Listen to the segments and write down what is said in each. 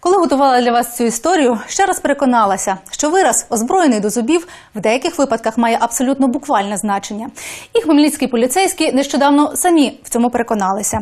Go Готувала для вас цю історію, ще раз переконалася, що вираз озброєний до зубів в деяких випадках має абсолютно буквальне значення. І хмельницькі поліцейські нещодавно самі в цьому переконалися.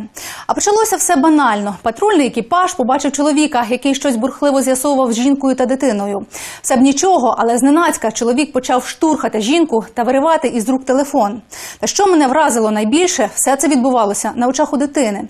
А почалося все банально. Патрульний екіпаж побачив чоловіка, який щось бурхливо з'ясовував з жінкою та дитиною. Все б нічого, але зненацька чоловік почав штурхати жінку та виривати із рук телефон. Та що мене вразило найбільше, все це відбувалося на очах у дитини.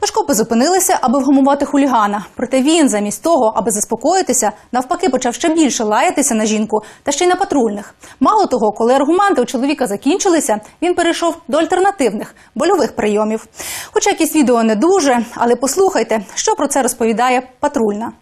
Тож копи зупинилися, аби вгамувати хулігана. Проте він, замість того, аби заспокоїтися, навпаки почав ще більше лаятися на жінку та ще й на патрульних. Мало того, коли аргументи у чоловіка закінчилися, він перейшов до альтернативних больових прийомів. Хоча якісь відео не дуже, але послухайте, що про це розповідає патрульна.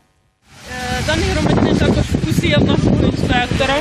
Е, Даний громадянин також вкусив нашого інспектора.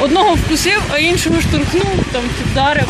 Одного вкусив, а іншого штурхнув, там вдарив.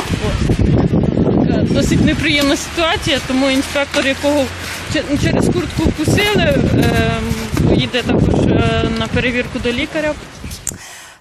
Досить неприємна ситуація, тому інспектор, якого через куртку вкусили, ем, їде також е, на перевірку до лікаря.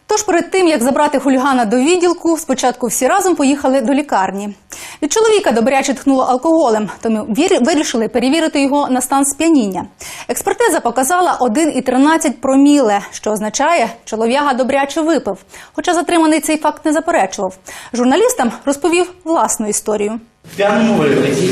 Тож перед тим, як забрати хулігана до відділку, спочатку всі разом поїхали до лікарні. Від чоловіка добряче тхнуло алкоголем, тому вирішили перевірити його на стан сп'яніння. Експертиза показала 1,13 проміле, що означає, чолов'яга добряче випив. Хоча затриманий цей факт не заперечував. Журналістам розповів власну історію. В п'яному вигляді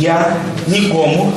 я нікому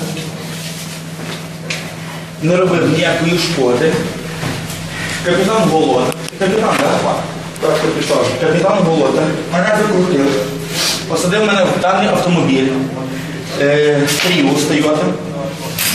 не робив ніякої шкоди. Капітан Голота, капітан, так? Так, пішов. Капітан Голота мене викрутив, посадив мене в даний автомобіль, е, Prius Toyota,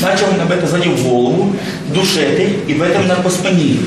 почав мене бити ззаді в голову, душити і бити мене по спині.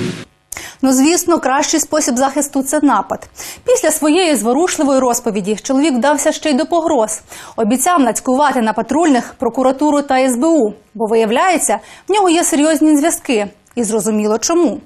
Ну, звісно, кращий спосіб захисту це напад. Після своєї зворушливої розповіді чоловік вдався ще й до погроз. Обіцяв нацькувати на патрульних прокуратуру та СБУ, бо виявляється, в нього є серйозні зв'язки. І зрозуміло чому.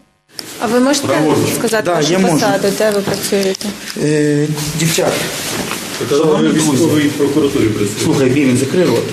А ви можете сказати Да, вашу можу. посаду, де ви працюєте? Е, дівчата, Ви військовій прокуратурі працюєте. слухай, Бівін, закрий рот.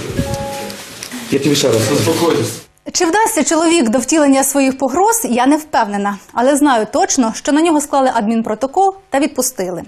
Я тобі ще раз. Заспокойтесь. Чи вдасться чоловік до втілення своїх погроз, я не впевнена, але знаю точно, що на нього склали адмінпротокол та відпустили.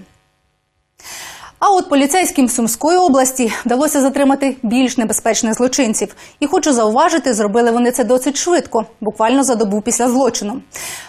А от поліцейським Сумської області вдалося затримати більш небезпечних злочинців. І хочу зауважити, зробили вони це досить швидко, буквально за добу після злочину.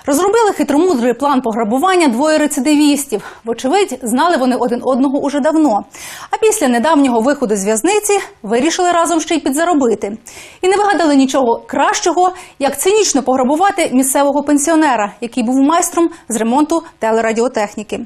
Розробили хитромудрий план пограбування двоє рецидивістів. Вочевидь, знали вони один одного уже давно. А після недавнього виходу з в'язниці вирішили разом ще й підзаробити. І не вигадали нічого кращого, як цинічно пограбувати місцевого пенсіонера, який був майстром з ремонту телерадіотехніки.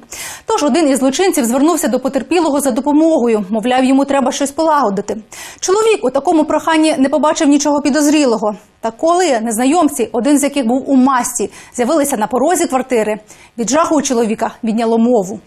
Тож один із злочинців звернувся до потерпілого за допомогою, мовляв, йому треба щось полагодити. Чоловік у такому проханні не побачив нічого підозрілого. Та коли незнайомці, один з яких був у масці, з'явилися на порозі квартири, від жаху у чоловіка відняло мову.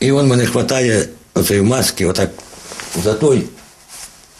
І він мене хватає оцеї маски, отак за той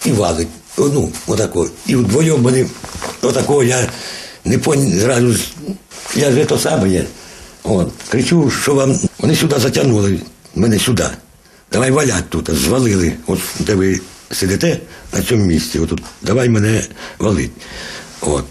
і валить. Ну, отако. І вдвоєм мене отакого я не поняв зразу. Я ж то саме є. От, кричу, що вам. Вони сюди затягнули, мене сюди. Давай валять тут, звалили. От де ви сидите на цьому місці, отут, давай мене валить. От.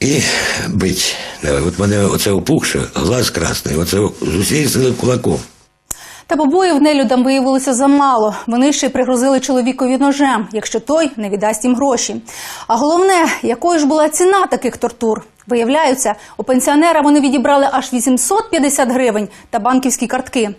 І бить. От мене оце опухше, глаз красний, оце з усієї сили кулаком. Та побоїв нелюдам виявилося замало. Вони ще й пригрозили чоловікові ножем, якщо той не віддасть їм гроші. А головне, якою ж була ціна таких тортур? Виявляється, у пенсіонера вони відібрали аж 850 гривень та банківські картки.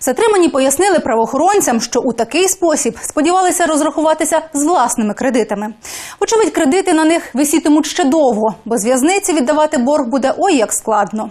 Затримані пояснили правоохоронцям, що у такий спосіб сподівалися розрахуватися з власними кредитами. Вочевидь, кредити на них висітимуть ще довго, бо з в'язниці віддавати борг буде ой як складно.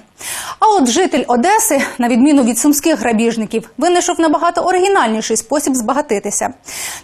А от житель Одеси, на відміну від сумських грабіжників, винайшов набагато оригінальніший спосіб збагатитися.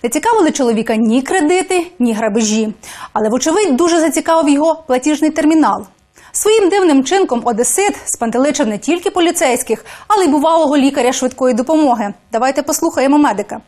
Не цікавили чоловіка ні кредити, ні грабежі. Але, вочевидь, дуже зацікавив його платіжний термінал. Своїм дивним чинком Одесит спантеличив не тільки поліцейських, але й бувалого лікаря швидкої допомоги. Давайте послухаємо медика.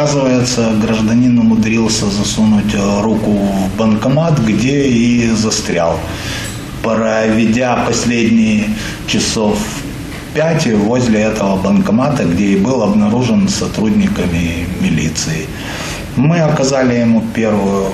Оказывается, гражданин умудрился засунуть э, руку в банкомат, где и застрял. Проведя последние часов пять возле этого банкомата, где и был обнаружен сотрудниками милиции. Мы оказали ему первую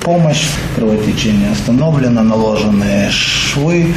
помощь, кровотечение остановлено, наложены швы,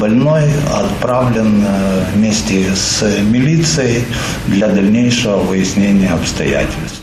больной отправлен э, вместе с милицией для дальнейшего выяснения обстоятельств.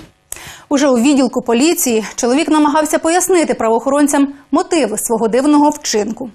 Уже у відділку поліції чоловік намагався пояснити правоохоронцям мотиви свого дивного вчинку.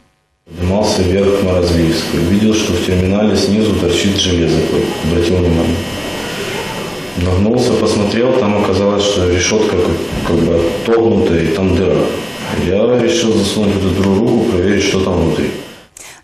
Поднимался вверх к Морозливской. Увидел, что в терминале снизу торчит железо. Обратил внимание. Нагнулся, посмотрел, там оказалось, что решетка как, как бы отогнутая, и там дыра. Я решил засунуть до дыру руку, проверить, что там внутри.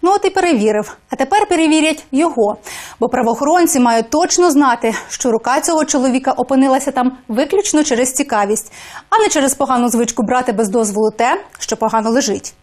Ну от і перевірив. А тепер перевірять його. Бо правоохоронці мають точно знати, що рука цього чоловіка опинилася там виключно через цікавість, а не через погану звичку брати без дозволу те, що погано лежить.